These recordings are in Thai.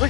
เฮ้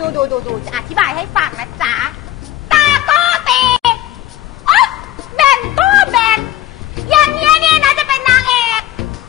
ดูดูดูดูจะอธิบายให้ฟังนะจ๊ะ ตาก็เตกอ๊ะแบนก็แบนอย่างเนี้ยเนี่ยนะจะเป็นนางเอก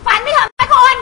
ฝันไม่ถึงไปคน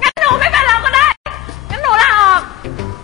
งั้นหนูไม่เป็นเราก็ได้งั้นหนูลาออก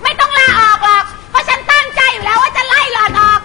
ไม่ต้องลาออกหรอก เพราะฉันตั้งใจอยู่แล้วว่าจะไล่หลอดออก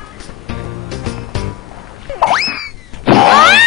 โอ๊ย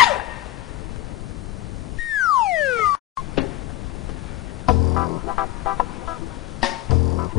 จ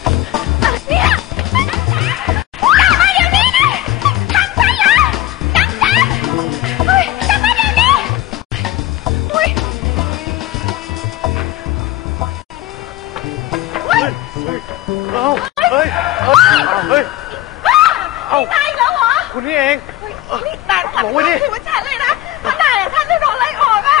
นี่นายขวัญหลงไว้ดิถือว่าฉันเลยนะถ้านายอะท่านจะโดนไล่ออกอะ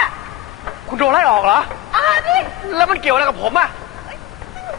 คุณโดนไล่ออกเหรอ อ่านี่แล้วมันเกี่ยวอะไรกับผมอะไอ้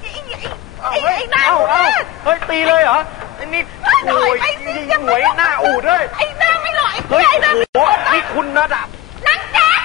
ไอ้ไอ้ไอ้นายเอ้าหูเอ้าแม่เฮ้ยตีเลยเหรอไอ้นี่หน่อยไปสิยิงจะหวยหน้าอูดด้วยไอ้หน้าไม่หล่อยเฮ้ยไอ้หน้าโอ้ไม่โหหล่อยนี่คุณระดับนักแจ๊ค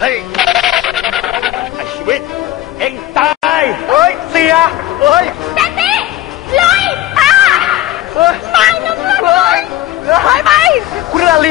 เฮ้ยไอ้ชีวิตเอ็งตายเฮ้ยเสียเฮ้ย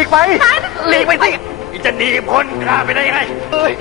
กไปหลีกไปสิจะหนีพ้นข้าไปได้ยังไงเฮ้ย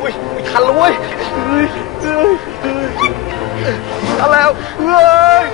อุ้ยไม่ทันแล้วเว้ยเฮ้ยเฮ้ยเฮ้ยเอาแล้วเฮ้ย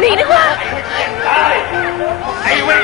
หนีดีกว่าไอ้เว้ย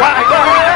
ว่าไอ้ก็ให้แล้วไ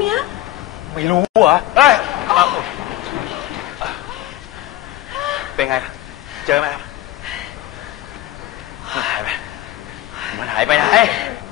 เนี้ย ไม่รู้เหรอเฮ้ยเอาเป็นไง เจอไหมครับมันหายไป มันหายไปไหน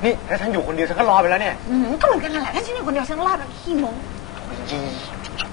นี่ถ้าฉันอยู่คนเดียวฉันก็รอไปแล้วเนี่ยอืมก็เหมือนกันนั่นแหละ ถ้าฉันอยู่คนเดียวฉันรอดแบบขี้โมง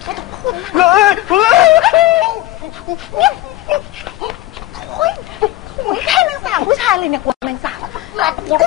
ไม่ต้องพูดมากเฮ้ยเฮ้ยโอ้ยโอ้ยแค่นางสาวผู้ชายเลยเนี่ยกลัวแมงสาบน่ากลัว ไ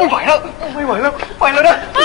ม่ไหวแล้ว ไม่ ไปแล้วนะเฮ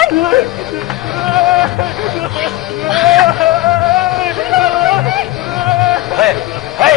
้ย เฮ้ย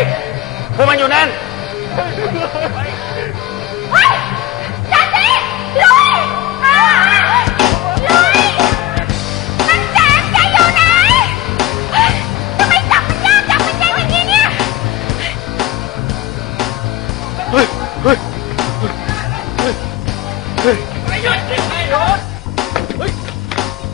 พวกมันอยู่นั่น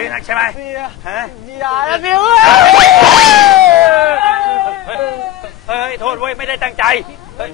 นี้นักใช่ไหมฮะอย่านะสิเว้ยเฮ้ย โทษเว้ย ไม่ได้ตั้งใจ เฮ้ย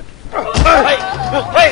เฮ้ย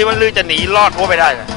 คิดว่าลือจะหนีรอดพ้ไปได้นะ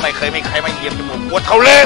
ไม่เคยมีใครมาเหยียบจมูกปวดเท่าลือ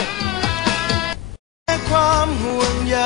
ความห่วงใย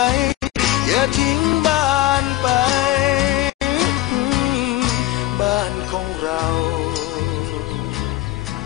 อย่าทิ้งบ้านไปบ้านของเรา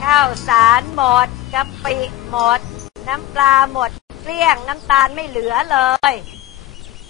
ข้าวสารหมดกะปิหมด น้ำปลาหมดเกลี้ยงน้ำตาลไม่เหลือเลย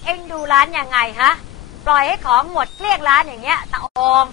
เอ็งดูร้านยังไงฮะ ปล่อยให้ของหมดเกลี้ยงร้านอย่างเงี้ยตาโอง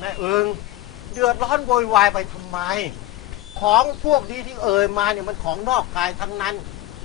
แม่เอิง เดือดร้อนโวยวายไปทำไม ของพวกนี้ที่เอ่ยมาเนี่ยมันของนอกกายทั้งนั้น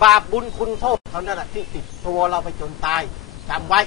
บาปบุญคุณโทษเขานั่นแหละที่ติดตัวเราไปจนตายจำไว้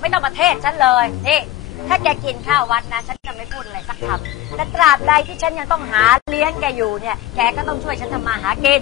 ไม่ต้องมาเทศฉันเลย นี่ ถ้าแกกินข้าววัดนะ ฉันจะไม่พูดอะไรสักคำแต่ตราบใดที่ฉันยังต้องหาเลี้ยงแกอยู่เนี่ย แกก็ต้องช่วยฉันทำมาหากิน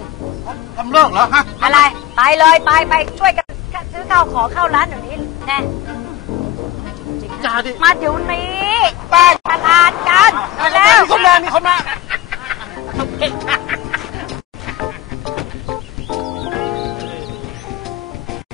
ทำเลิกเหรอฮะอะไร ไปเลยไปไปช่วยกันซื้อข้าวของเข้าร้านเดี๋ยวนี้แน่จ้าดิ มาเดี๋ยวนี้ แป้งตลาดกันเร็วมีคนมา มีคนมา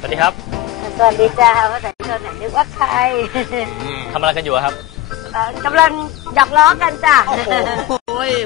สวัสดีครับ สวัสดีจ้าว่าแต่เชิญไหนนึกว่าใครทำอะไรกันอยู่อะครับเอ่อกำลังหยอกล้อกันจ้ะโอ้โห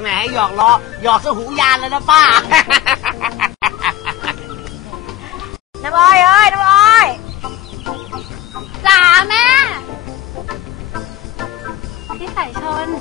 แหมหยอกล้อหยอกซะหูยานเลยนะป้า น้ำอ้อยเอ้ยน้ำอ้ สายช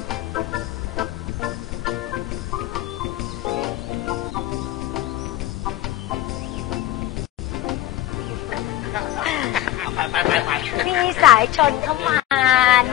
นมีสายชนเข้ามา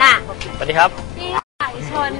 น่ะสวัสดีครับพี่สายชน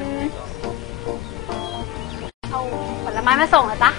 เอาผลไม้มาส่งเหรอจ๊ะ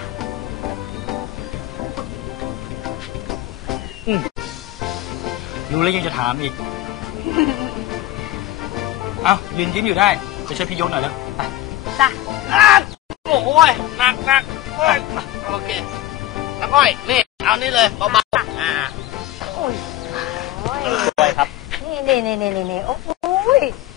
รู้แล้วยังจะถามอีก เอ้ายืนยิ้มอยู่ได้ จะช่วยพี่ยกหน่อยแล้วไปจ้ะโอ้ยหนักหนักโอ้ยโอเคน้ำอ้อยนี่เอานี่เลยเบาๆอ่าไปครับนี่นี่นี่นี่นี่นี่โอ้โหย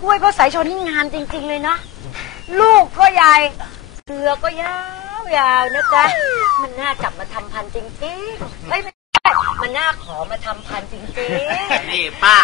กล้วยก็สายชนนี่งามจริง ๆ เลยเนาะลูกก็ใหญ่เสือก็ยาวยาวๆนะจ๊ะมันน่าจับมาทำพันธุ์จริงๆเฮ้ยไม่ใช่มันน่าขอมาทำพันธุ์จริงนี่ป้า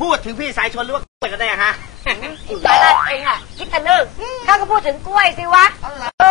พูดถึงพี่สายชนหรือว่ากล้วยกันแน่ฮะๆอีกสาระเองอะคิดทะลึ่งข้าก็พูดถึงกล้วยสิวะเอ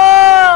อ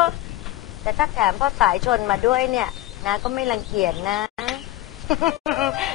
แต่ถ้าแถมพ่อสายชนมาด้วยเนี่ยนะก็ไม่รังเกียจนะ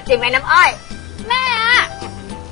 จริงไหมน้ำอ้อย แม่อะ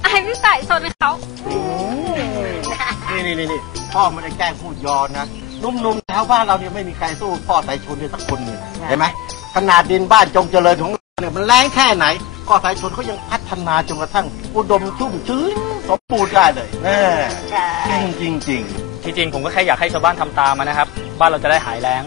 ไอพี่สายชนเขานี่นี่นี่นี่พ่อไม่ได้แกล้งพูดยอนนะนุ่มๆแถวบ้านเราเนี่ยไม่มีใครสู้พ่อสายชนเลยสักคนหนึ่งเห็นไหมขนาดดินบ้านจงเจริญของ เราเนี่ยมันแรงแค่ไหนพ่อสายชนเขายังพัฒนาจนกระทั่ง อุดมชุ่มชื้นสมบูรณ์ได้เลยแน่ใช่จริงจริงที่จริงผมก็แค่อยากให้ชาวบ้านทำตามมานะครับ บ้านเราจะได้หายแล้ง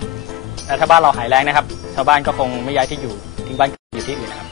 แต่ถ้าบ้านเราหายแล้งนะครับ ชาวบ้านก็คงไม่ย้ายที่อยู่ทิ้งบ้านอยู่ที่อื่นนะครับ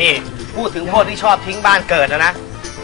นี่พูดถึงพวกที่ชอบทิ้งบ้านเกิดนะนะ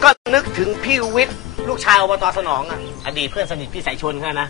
ก็นึกถึงพี่วิทย์ลูกชายอบตสนองอะอดีตเพื่อนสนิทพี่สายชนเขานะ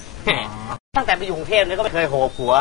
ตั้งแต่ไปอยู่กรุงเทพเนี่ยก็ไม่เคยโหผัว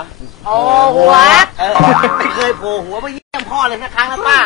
โอ้หัวเออไม่เคยโผล่หัวมาเยี่ยมพ่อเลยนะครั้งนะป้า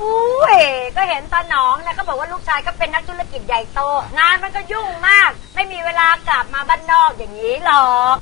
อุ้ย ก็เห็นตาหนองนะก็บอกว่าลูกชายก็เป็นนักธุรกิจใหญ่โต งานมันก็ยุ่งมาก ไม่มีเวลากลับมาบ้านนอกอย่างนี้หรอก